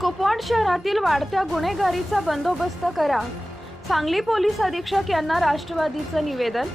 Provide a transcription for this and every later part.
कोपवाड शहरातील वाढत्या गुन्हेगारीचा बंदोबस्त करा. सांगली पोलीस अधीक्षक यांना राष्ट्रवादीचं निवेदन.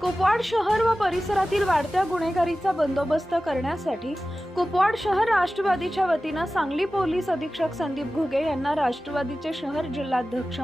कुपवाड शहर व परिसरातील वाढत्या गुन्हेगारीचा बंदोबस्त करण्यासाठी कुपवाड शहर राष्ट्रवादीच्या वतीनं सांगली पोलीस अधीक्षक संदीप घुगे यांना राष्ट्रवादीचे शहर जिल्हाध्यक्ष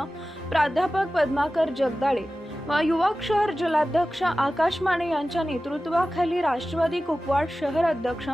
प्राध्यापक पद्माकर जगदाळे व युवक शहर जिल्हाध्यक्ष आकाश माने यांच्या नेतृत्वाखाली राष्ट्रवादी कुपवाड शहर अध्यक्ष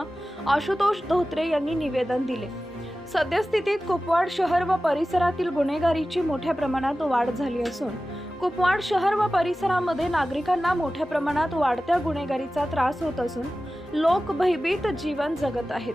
आशुतोष धोत्रे यांनी निवेदन दिले. सद्यस्थितीत कुपवाड शहर व परिसरातील गुन्हेगारीची मोठ्या प्रमाणात वाढ झाली असून कुपवाड शहर व परिसरामध्ये नागरिकांना मोठ्या प्रमाणात वाढत्या गुन्हेगारीचा त्रास होत असून लोक भयभीत जीवन जगत आहेत.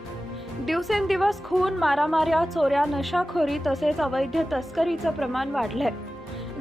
दिवसेंदिवस खून मारामाऱ्या चोऱ्या नशाखोरी तसेच अवैध तस्करीचं प्रमाण वाढलंय.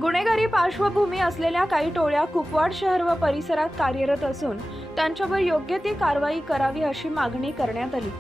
गुन्हेगारी पार्श्वभूमी असलेल्या काही टोळ्या कुपवाड शहर व परिसरात कार्यरत असून त्यांच्यावर योग्य ती कारवाई करावी अशी मागणी करण्यात आली.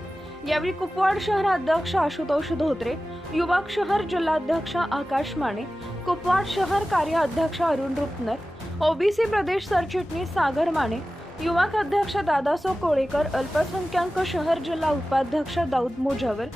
यावेळी कुपवाड शहर अध्यक्ष आशुतोष धोत्रे युवक शहर जिल्हाध्यक्ष आकाश माने कुपवाड शहर कार्य अध्यक्ष अरुण रुपनर ओबीसी प्रदेश सरचिटणीस सागर माने युवक अध्यक्ष दादासो कोळेकर अल्पसंख्याक शहर जिल्हा उपाध्यक्ष दाऊद मुजावर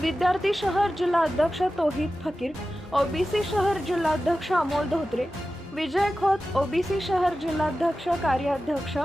विद्यार्थी शहर जिल्हा अध्यक्ष तोहिद फकीर ओबीसी शहर जिल्हाध्यक्ष अमोल धोत्रे विजय खोत ओबीसी शहर जिल्हाध्यक्ष कार्याध्यक्ष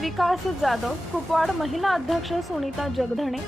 विकास जाधव कुपवाड महिला अध्यक्ष सुनीता जगधणे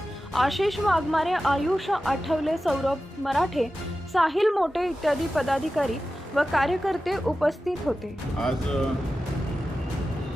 आशिष वाघमारे आयुष आठवले सौरभ मराठे साहिल मोटे इत्यादी पदाधिकारी व कार्यकर्ते उपस्थित होते. आज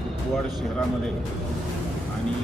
कुपवाड शहरामध्ये आणि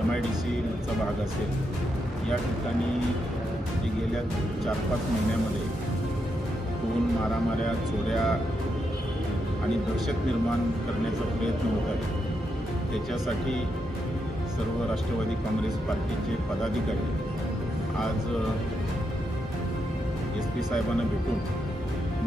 एम आय डी सीचा भाग असेल या ठिकाणी जे गेल्या चार पाच महिन्यामध्ये दोन मारामाऱ्या चोऱ्या आणि दहशत निर्माण करण्याचा प्रयत्न होत आहे. त्याच्यासाठी सर्व राष्ट्रवादी काँग्रेस पार्टीचे पदाधिकारी आज एस पी साहेबांना भेटून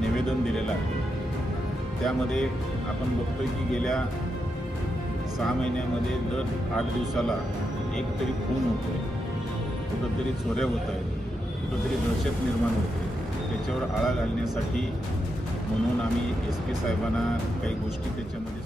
निवेदन दिलेलं आहे. त्यामध्ये आपण बघतोय की गेल्या सहा महिन्यामध्ये दर आठ दिवसाला एक तरी खून होतो आहे कुठंतरी चोऱ्या होत आहेत. कुठंतरी दहशत निर्माण होते त्याच्यावर आळा घालण्यासाठी म्हणून आम्ही एस पी साहेबांना काही गोष्टी त्याच्यामध्ये